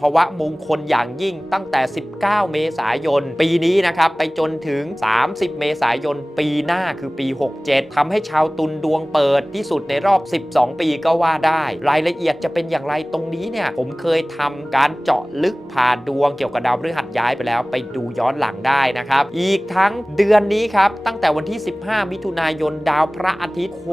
ภาวะมงคลอย่างยิ่งตั้งแต่ 19 เมษายน ปีนี้นะครับไปจนถึง 30 เมษายน ปีหน้าคือปี 67ทำให้ชาวตุลดวงเปิดที่สุดในรอบ 12 ปีก็ว่าได้ รายละเอียดจะเป็นอย่างไรตรงนี้เนี่ย ผมเคยทำการเจาะลึกผ่านดวงเกี่ยวกับดาวพฤหัสย้ายไปแล้วไปดูย้อนหลังได้นะครับ อีกทั้งเดือนนี้ครับตั้งแต่วันที่ 15 มิถุนายนดาวพระอาทิตย์โค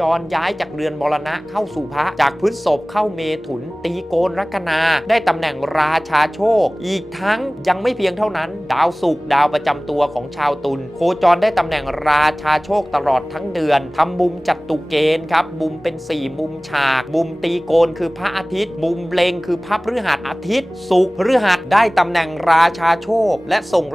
จรย้ายจากเรือนมรณะเข้าสู่พระจากพฤษภเข้าเมถุนตีโกนลัคนา ได้ตำแหน่งราชาโชค อีกทั้งยังไม่เพียงเท่านั้น ดาวศุกร์ดาวประจำตัวของชาวตุลโคจรได้ตำแหน่งราชาโชคตลอดทั้งเดือนทำมุมจัตุเกณฑ์ครับ มุมเป็น 4 มุมฉาก มุมตีโกนคือพระอาทิตย์ มุมเลงคือพระพฤหัสอาทิตย์ศุกร์พฤหัสได้ตำแหน่งราชาโชค และส่ง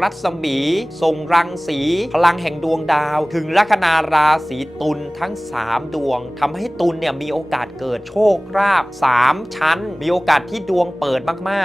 รัศมีส่งรังสีพลังแห่งดวงดาว ถึงลัคนาราศีตุลทั้ง 3 ดวงทำให้ตุลเนี่ยมีโอกาสเกิดโชคลาภ3ชั้น มีโอกาสที่ดวงเปิดมาก